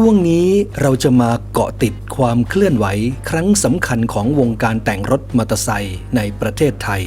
ช่วงนี้เราจะมาเกาะติดความเคลื่อนไหว ครั้งสำคัญของวงการแต่งรถมอเตอร์ไซค์ในประเทศไทย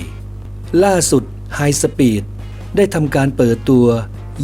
ล่าสุด High Speed ได้ทำการเปิดตัว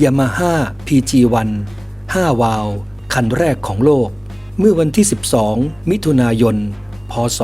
Yamaha PG1 5 วาล์วคันแรกของโลก เมื่อวันที่ 12 มิถุนายน พศ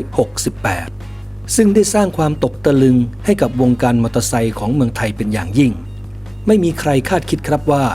2568 ซึ่งได้สร้างความตกตะลึงให้กับวงการมอเตอร์ไซค์ของเมืองไทยเป็นอย่างยิ่ง ไม่มีใครคาดคิดครับว่า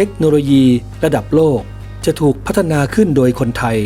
ทคโนโลยีระดับโลกจะถูกพัฒนาขึ้นโดยคนไทย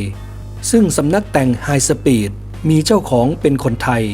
ซึ่งสำนักแต่ง High Speed มีเจ้าของเป็นคนไทย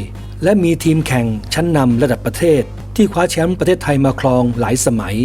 และมีทีมแข่งชั้นนำระดับประเทศ ที่คว้าแชมป์ประเทศไทยมาครองหลายสมัย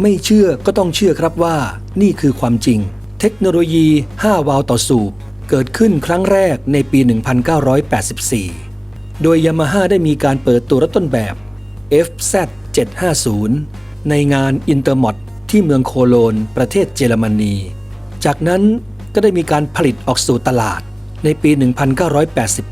ไม่เชื่อก็ต้องเชื่อครับว่านี่คือความจริง เทคโนโลยี 5 วาล์วต่อสูบเกิดขึ้นครั้งแรกในปี 1984 โดย Yamaha ได้มีการเปิดตัวรถต้นแบบ FZ 750 ในงาน Intermot ที่เมืองโคโลน ประเทศเยอรมนี จากนั้นก็ได้มีการผลิตออกสู่ตลาดในปี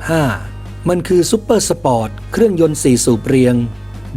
1985 มันคือซูเปอร์สปอร์ตเครื่องยนต์ 4 สูบเรียง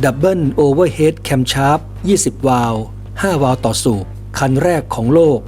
ดับเบิลโอเวอร์เฮดแคมชาร์ป20 วาล์ว5 วาล์วต่อสูบ คันแรกของโลก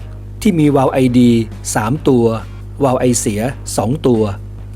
ที่มีวาล์วไอดี 3 ตัว วาล์วไอเสีย 2 ตัว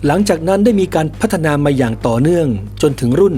หลังจากนั้นได้มีการพัฒนามาอย่างต่อเนื่องจนถึงรุ่น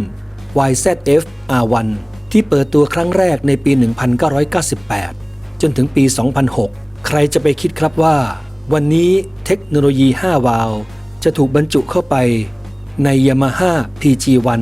YZF R1 ที่เปิดตัวครั้งแรกในปี 1998 จนถึงปี 2006 ใครจะไปคิดครับว่า วันนี้เทคโนโลยี 5 วาล์วจะถูกบรรจุเข้าไปใน Yamaha PG1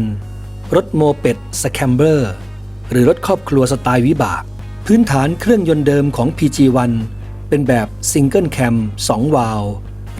รถโมเป็ดสแคมเบอร์หรือรถครอบครัวสไตล์วิบาก พื้นฐานเครื่องยนต์เดิมของ PG1 เป็นแบบซิงเกิลแคม2วาล์ว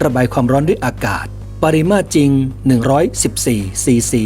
ระบายความร้อนด้วยอากาศ ปริมาตรจริง 114 ซีซี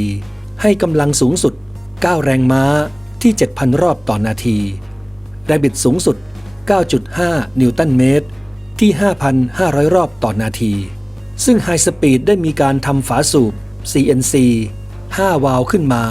ให้กำลังสูงสุด 9 แรงม้า ที่ 7,000 รอบต่อนาทีแรงบิดสูงสุด 9.5 นิวตันเมตร ที่ 5,500 รอบต่อนาที ซึ่ง High Speed ได้มีการทำฝาสูบ CNC 5 วาล์วขึ้นมา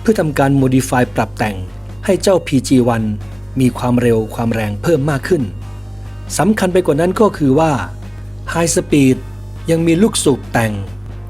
เพื่อทำการ modify ปรับแต่งให้เจ้า PG1 มีความเร็วความแรงเพิ่มมากขึ้นสำคัญไปกว่านั้นก็คือว่า High Speed ยังมีลูกสูบแต่ง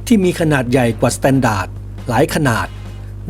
ที่มีขนาดใหญ่กว่า Standard หลายขนาด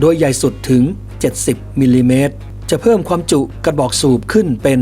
โดยใหญ่สุดถึง 70มิลลิเมตรจะเพิ่มความจุกระบอกสูบขึ้นเป็น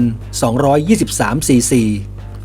223 ซีซี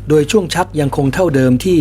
โดยช่วงชักยังคงเท่าเดิมที่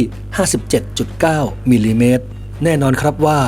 57.9 มิลลิเมตร แน่นอนครับว่า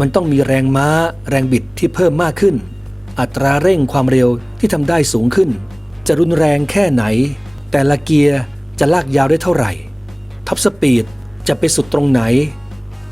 มันต้องมีแรงม้า แรงบิดที่เพิ่มมากขึ้น อัตราเร่งความเร็วที่ทำได้สูงขึ้น จะรุนแรงแค่ไหน แต่ละเกียร์จะลากยาวได้เท่าไหร่ ท็อปสปีดจะไปสุดตรงไหน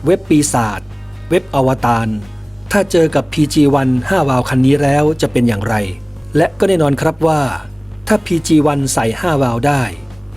เว็บปีศาจ เว็บอวตาร ถ้าเจอกับ PG1 5 วาล์วคันนี้แล้วจะเป็นอย่างไร และก็แน่นอนครับว่า ถ้า PG1 ใส่ 5 วาล์วได้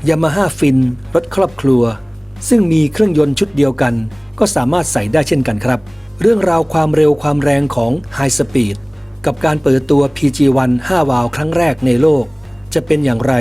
Yamaha Fin รถครอบครัว ซึ่งมีเครื่องยนต์ชุดเดียวกัน ก็สามารถใส่ได้เช่นกันครับ เรื่องราวความเร็วความแรงของ High Speed กับการเปิดตัว PG1 5 วาล์วครั้งแรกในโลก จะเป็นอย่างไร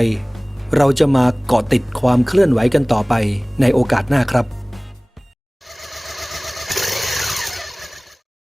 เราจะมาเกาะติดความเคลื่อนไหวกันต่อไปในโอกาสหน้าครับ